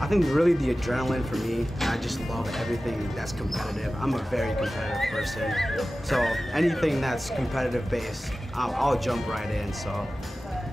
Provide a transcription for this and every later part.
I think really the adrenaline for me, I just love everything that's competitive. I'm a very competitive person. So anything that's competitive based, I'll, I'll jump right in. So,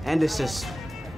and it's just,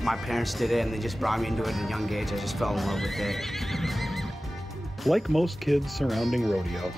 my parents did it and they just brought me into it at a young age. I just fell in love with it. Like most kids surrounding rodeo,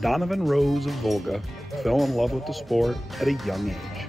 Donovan Rose of Volga fell in love with the sport at a young age.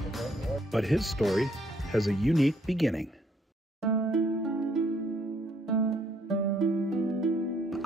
But his story has a unique beginning.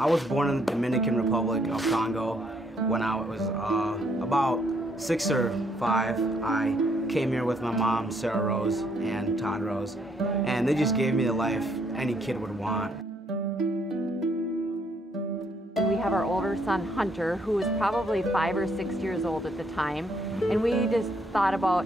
I was born in the Dominican Republic of Congo when I was uh, about six or five. I came here with my mom, Sarah Rose, and Todd Rose, and they just gave me the life any kid would want. We have our older son, Hunter, who was probably five or six years old at the time, and we just thought about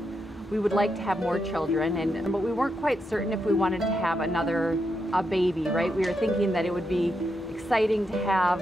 we would like to have more children, and but we weren't quite certain if we wanted to have another a baby, right? We were thinking that it would be exciting to have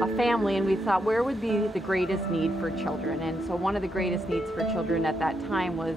a family and we thought where would be the greatest need for children and so one of the greatest needs for children at that time was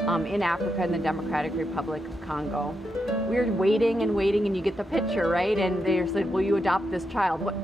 um, in Africa in the Democratic Republic of Congo. We were waiting and waiting and you get the picture right and they said will you adopt this child what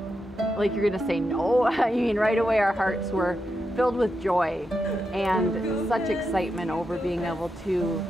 like you're gonna say no I mean right away our hearts were filled with joy and such excitement over being able to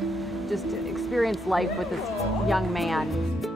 just experience life with this young man.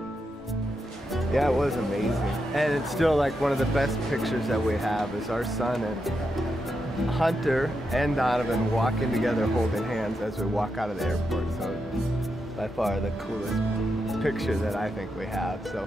Yeah, it was amazing. And it's still like one of the best pictures that we have is our son and Hunter and Donovan walking together holding hands as we walk out of the airport. So it's by far the coolest picture that I think we have. So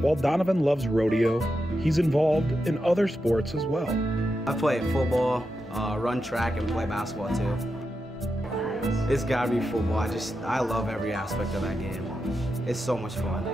While Donovan loves rodeo, he's involved in other sports as well. I play football, uh, run track, and play basketball too. It's gotta be football. I just, I love every aspect of that game. It's so much fun.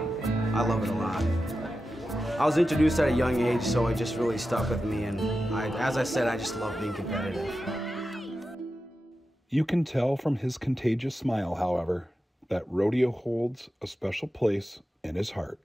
I love it a lot. I was introduced at a young age, so it just really stuck with me. And I, as I said, I just love being competitive. You can tell from his contagious smile, however, that rodeo holds a special place in his heart.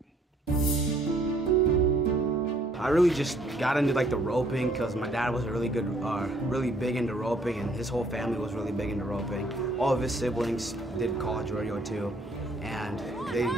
I really just got into like the roping because my dad was a really good, uh, really big into roping, and his whole family was really big into roping. All of his siblings did college rodeo too, and they,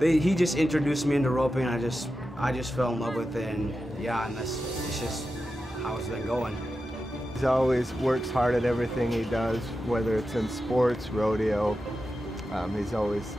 they, he just introduced me into roping, and I just, I just fell in love with it, and yeah, and that's, it's just how it's been going. he always works hard at everything he does, whether it's in sports, rodeo. Um, he's always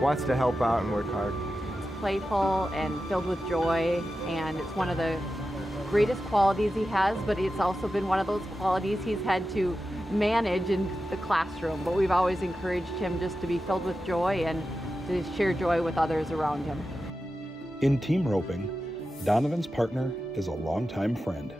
wants to help out and work hard playful and filled with joy, and it's one of the greatest qualities he has, but it's also been one of those qualities he's had to manage in the classroom. But we've always encouraged him just to be filled with joy and to share joy with others around him. In team roping, Donovan's partner is a longtime friend.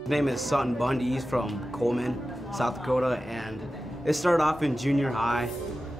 His name is Sutton Bundy. He's from Colman, South Dakota, and it started off in junior high,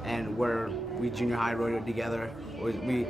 and where we junior high rodeo together. We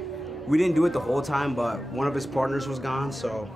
we didn't do it the whole time, but one of his partners was gone, so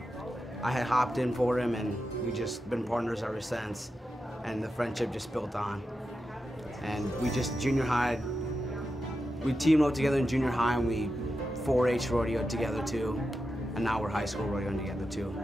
I had hopped in for him, and we just been partners ever since. And the friendship just built on. And we just junior high, we teamed up together in junior high, and we 4-H rodeo together too, and now we're high school rodeoing together too.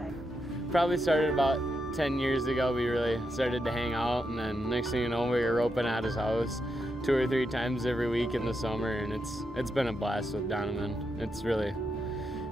Probably started about 10 years ago. We really started to hang out, and then next thing you know, we were roping at his house two or three times every week in the summer, and it's it's been a blast with Donovan. It's really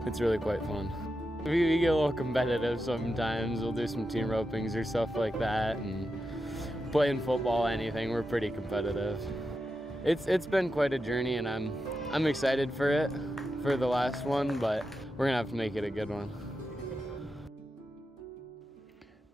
it's really quite fun. We, we get a little competitive sometimes. We'll do some team ropings or stuff like that, and playing football, anything. We're pretty competitive. It's it's been quite a journey, and I'm I'm excited for it for the last one, but we're gonna have to make it a good one.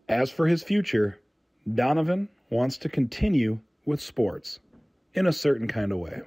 As for his future, Donovan wants to continue with sports in a certain kind of way.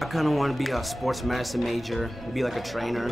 I kind of want to be a sports medicine major, be like a trainer,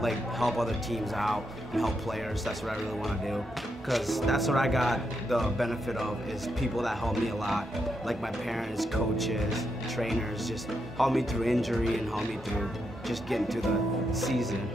like help other teams out help players. That's what I really want to do. Because that's what I got the benefit of is people that help me a lot, like my parents, coaches, trainers, just help me through injury and help me through just getting to the season.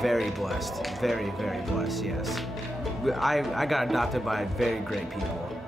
Very blessed, very, very blessed, yes. I, I got adopted by very great people.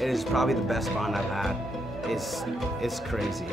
It is probably the best bond I've had. It's it's crazy.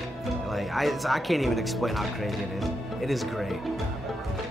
Like I I can't even explain how crazy it is. It is great.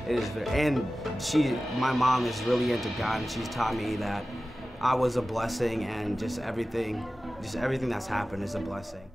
It is very, and she my mom is really into God and she's taught me that I was a blessing and just everything, just everything that's happened is a blessing.